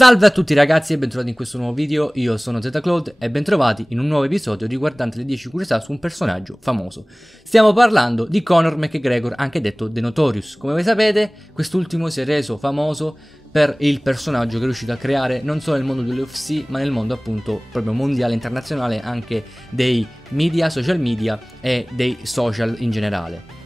Salve a tutti ragazzi e bentrovati in questo nuovo video, io sono ZCloud e bentrovati in un nuovo episodio riguardante le 10 curiosità su un personaggio famoso. Stiamo parlando di Conor McGregor, anche detto The Notorious. Come voi sapete, quest'ultimo si è reso famoso per il personaggio che è riuscito a creare non solo nel mondo dell'UFC ma nel mondo appunto proprio mondiale internazionale anche dei media, social media e dei social in generale.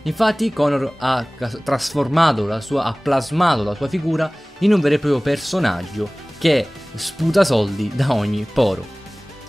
Infatti Conor ha trasformato la sua, ha plasmato la sua figura in un vero e proprio personaggio che sputa soldi da ogni poro.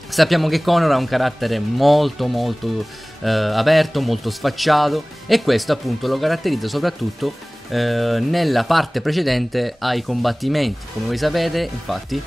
Sappiamo che Conor ha un carattere molto molto eh, aperto, molto sfacciato e questo appunto lo caratterizza soprattutto eh, nella parte precedente ai combattimenti. Come voi sapete, infatti,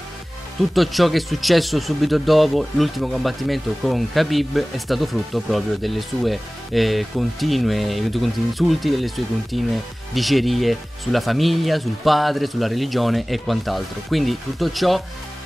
tutto ciò che è successo subito dopo l'ultimo combattimento con Khabib è stato frutto proprio delle sue eh, continue, continui insulti, delle sue continue dicerie sulla famiglia, sul padre, sulla religione e quant'altro. Quindi tutto ciò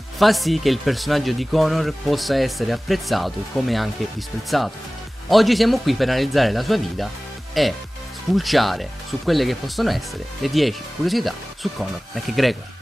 fa sì che il personaggio di Conor possa essere apprezzato come anche disprezzato. Oggi siamo qui per analizzare la sua vita e spulciare su quelle che possono essere le 10 curiosità su Conor McGregor.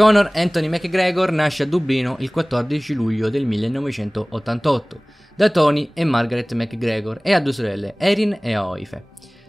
Conor Anthony McGregor nasce a Dublino il 14 luglio del 1988 da Tony e Margaret McGregor e ha due sorelle, Erin e Oife.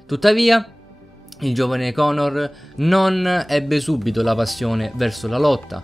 Tuttavia, il giovane Conor non ebbe subito la passione verso la lotta.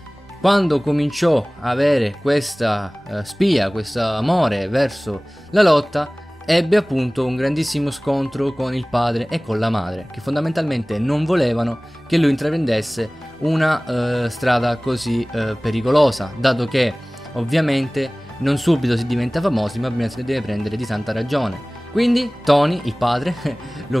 Quando cominciò a avere questa uh, spia, questo amore verso la lotta, ebbe appunto un grandissimo scontro con il padre e con la madre, che fondamentalmente non volevano che lui intraprendesse una uh, strada così uh, pericolosa, dato che ovviamente non subito si diventa famosi, ma prima si deve prendere di santa ragione. Quindi Tony, il padre, lo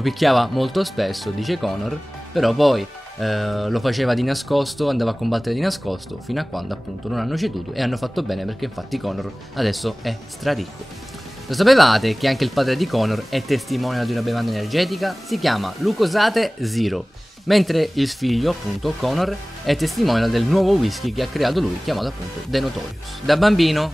picchiava molto spesso, dice Connor, però poi uh, lo faceva di nascosto, andava a combattere di nascosto, fino a quando appunto non hanno ceduto e hanno fatto bene perché infatti Connor adesso è straricco. Lo sapevate che anche il padre di Connor è testimone di una bevanda energetica? Si chiama Lucosate Zero mentre il figlio, appunto, Connor, è testimonial del nuovo whisky che ha creato lui, chiamato appunto The Notorious. Da bambino,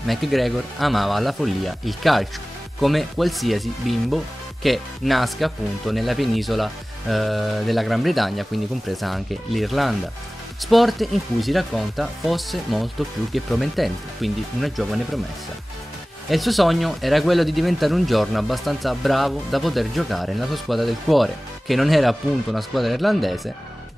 McGregor amava alla follia il calcio, come qualsiasi bimbo che nasca appunto nella penisola eh, della Gran Bretagna, quindi compresa anche l'Irlanda. Sport in cui si racconta fosse molto più che promettente, quindi una giovane promessa e il suo sogno era quello di diventare un giorno abbastanza bravo da poter giocare nella sua squadra del cuore, che non era appunto una squadra irlandese,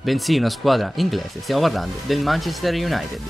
bensì una squadra inglese, stiamo parlando del Manchester United.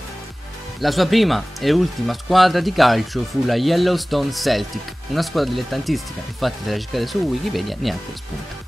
La sua prima e ultima squadra di calcio fu la Yellowstone Celtic, una squadra dilettantistica, infatti se la cercate su Wikipedia neanche spunta.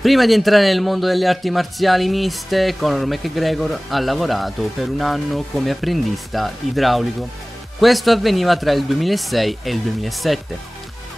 Prima di entrare nel mondo delle arti marziali miste, Conor McGregor ha lavorato per un anno come apprendista idraulico questo avveniva tra il 2006 e il 2007,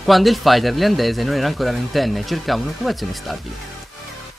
quando il fighter irlandese non era ancora ventenne e cercava un'occupazione stabile.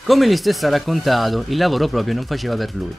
Come lui stesso ha raccontato, il lavoro proprio non faceva per lui.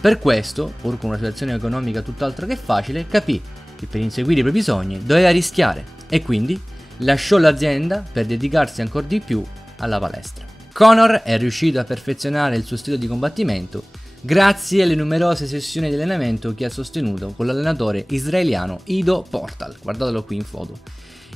Per questo, pur con una situazione economica tutt'altro che facile, capì che per inseguire i propri sogni doveva rischiare e quindi lasciò l'azienda per dedicarsi ancora di più alla palestra. Conor è riuscito a perfezionare il suo stile di combattimento grazie alle numerose sessioni di allenamento che ha sostenuto con l'allenatore israeliano Ido Portal, guardatelo qui in foto,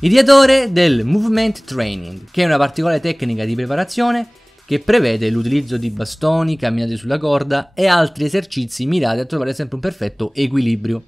ideatore del Movement Training, che è una particolare tecnica di preparazione che prevede l'utilizzo di bastoni, camminate sulla corda e altri esercizi mirati a trovare sempre un perfetto equilibrio.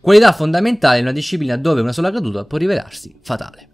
Qualità fondamentale in una disciplina dove una sola caduta può rivelarsi fatale.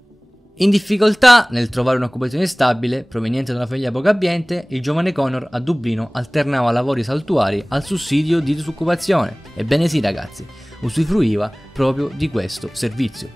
In difficoltà nel trovare un'occupazione stabile, proveniente da una famiglia poco abbiente, il giovane Connor a Dublino alternava lavori saltuari al sussidio di disoccupazione. Ebbene sì ragazzi, usufruiva proprio di questo servizio.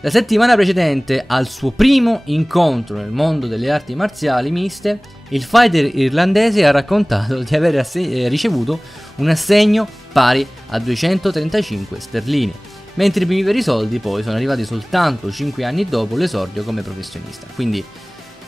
La settimana precedente al suo primo incontro nel mondo delle arti marziali miste, il fighter irlandese ha raccontato di aver eh, ricevuto un assegno pari a 235 sterline mentre i primi veri soldi poi sono arrivati soltanto 5 anni dopo l'esordio come professionista. Quindi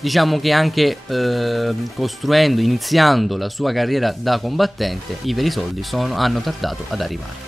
diciamo che anche eh, costruendo, iniziando la sua carriera da combattente, i veri soldi sono, hanno tardato ad arrivare.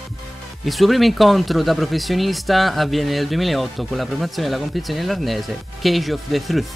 Il suo primo incontro da professionista avviene nel 2008 con la promozione della competizione irlandese Cage of the Truth,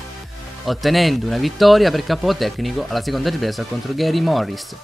ottenendo una vittoria per capo tecnico alla seconda ripresa contro Gary Morris,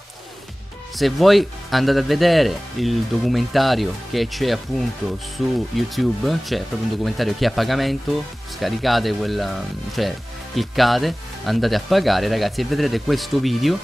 se voi andate a vedere il documentario che c'è appunto su YouTube, c'è proprio un documentario che è a pagamento, scaricate quella, cioè cliccate, andate a pagare ragazzi e vedrete questo video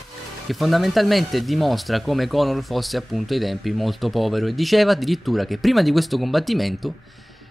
che fondamentalmente dimostra come Conor fosse appunto ai tempi molto povero e diceva addirittura che prima di questo combattimento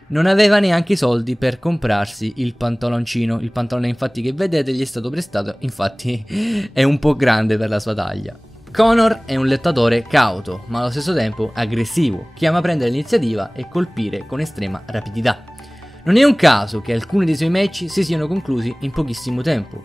non aveva neanche i soldi per comprarsi il pantaloncino. Il pantalone infatti che vedete gli è stato prestato, infatti è un po' grande per la sua taglia. Conor è un lettatore cauto, ma allo stesso tempo aggressivo, che ama prendere l'iniziativa e colpire con estrema rapidità. Non è un caso che alcuni dei suoi match si siano conclusi in pochissimo tempo.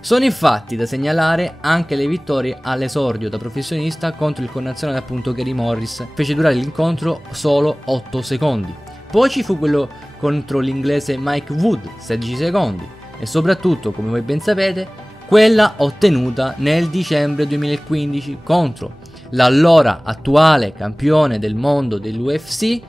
Sono infatti da segnalare anche le vittorie all'esordio da professionista contro il connazionale appunto Gary Morris, fece durare l'incontro solo 8 secondi. Poi ci fu quello contro l'inglese Mike Wood, 16 secondi, e soprattutto, come voi ben sapete, quella ottenuta nel dicembre 2015 contro l'allora attuale campione del mondo dell'UFC,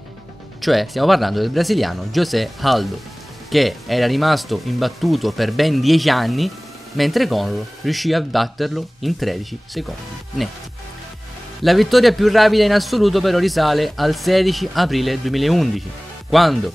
cioè stiamo parlando del brasiliano José Aldo, che era rimasto imbattuto per ben 10 anni, mentre Conor riuscì a batterlo in 13 secondi netti. La vittoria più rapida in assoluto però risale al 16 aprile 2011, quando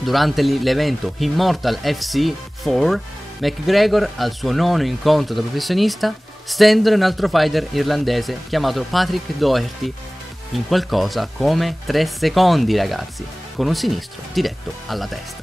durante l'evento Immortal FC 4 McGregor al suo nono incontro da professionista stende un altro fighter irlandese chiamato Patrick Doherty in qualcosa come 3 secondi ragazzi, con un sinistro diretto alla testa.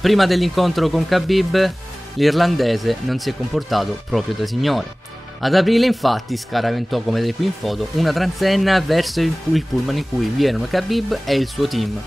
Prima dell'incontro con Khabib, l'irlandese non si è comportato proprio da signore. Ad aprile infatti scaraventò come vedete qui in foto una transenna verso il, pullman in cui vi erano Khabib e il suo team,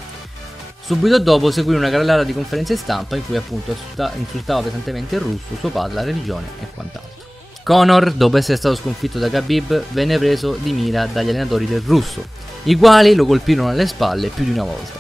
Subito dopo seguì una carrellata di conferenze stampa in cui appunto insultava pesantemente il russo, suo padre, la religione e quant'altro. Conor, dopo essere stato sconfitto da Khabib, venne preso di mira dagli allenatori del russo, i quali lo colpirono alle spalle più di una volta.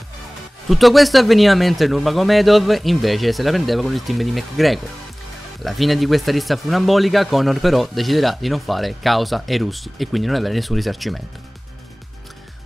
Tutto questo avveniva mentre Nurmagomedov invece se la prendeva con il team di McGregor. Alla fine di questa lista funambolica, Conor però deciderà di non fare causa ai russi e quindi non avere nessun risarcimento.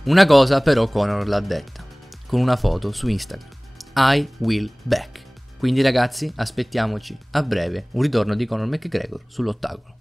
Una cosa però Conor l'ha detta con una foto su Instagram. I will back. Quindi ragazzi, aspettiamoci a breve un ritorno di Conor McGregor sull'ottagono.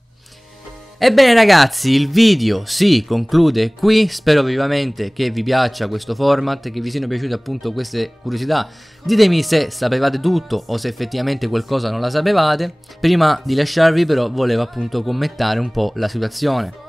Ebbene ragazzi, il video si conclude qui, spero vivamente che vi piaccia questo format, che vi siano piaciute appunto queste curiosità. Ditemi se sapevate tutto o se effettivamente qualcosa non la sapevate. Prima di lasciarvi però volevo appunto commentare un po' la situazione.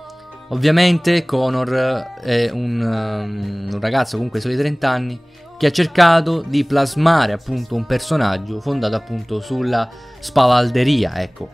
Ovviamente Conor è un, um, un ragazzo comunque soli 30 anni che ha cercato di plasmare appunto un personaggio fondato appunto sulla spavalderia, ecco.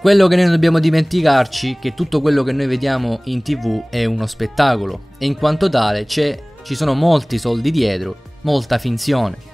Quello che noi non dobbiamo dimenticarci è che tutto quello che noi vediamo in tv è uno spettacolo e in quanto tale ci sono molti soldi dietro, molta finzione.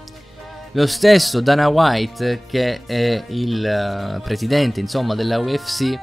Lo stesso Dana White, che è il uh, presidente insomma della UFC,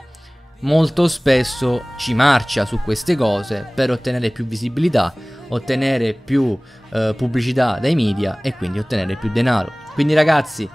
molto spesso ci marcia su queste cose per ottenere più visibilità, ottenere più eh, pubblicità dai media e quindi ottenere più denaro. Quindi ragazzi,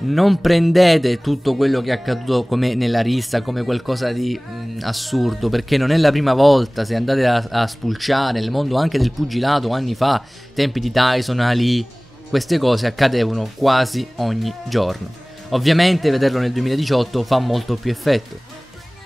non prendete tutto quello che è accaduto come nella rissa come qualcosa di mh, mm, assurdo, perché non è la prima volta, se andate a, a spulciare nel mondo anche del pugilato anni fa, tempi di Tyson, Ali, queste cose accadevano quasi ogni giorno. Ovviamente vederlo nel 2018 fa molto più effetto.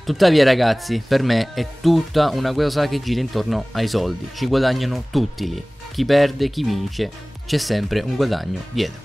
Tuttavia ragazzi, per me è tutta una cosa che gira intorno ai soldi, ci guadagnano tutti lì, chi perde, chi vince, c'è sempre un guadagno dietro.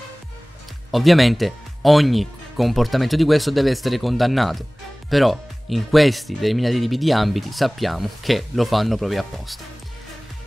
Ovviamente ogni comportamento di questo deve essere condannato, però in questi determinati tipi di ambiti sappiamo che lo fanno proprio apposta.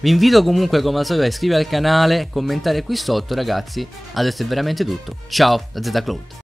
Vi invito comunque come al solito a iscrivervi al canale, commentare qui sotto ragazzi, adesso è veramente tutto, ciao da ZCloud.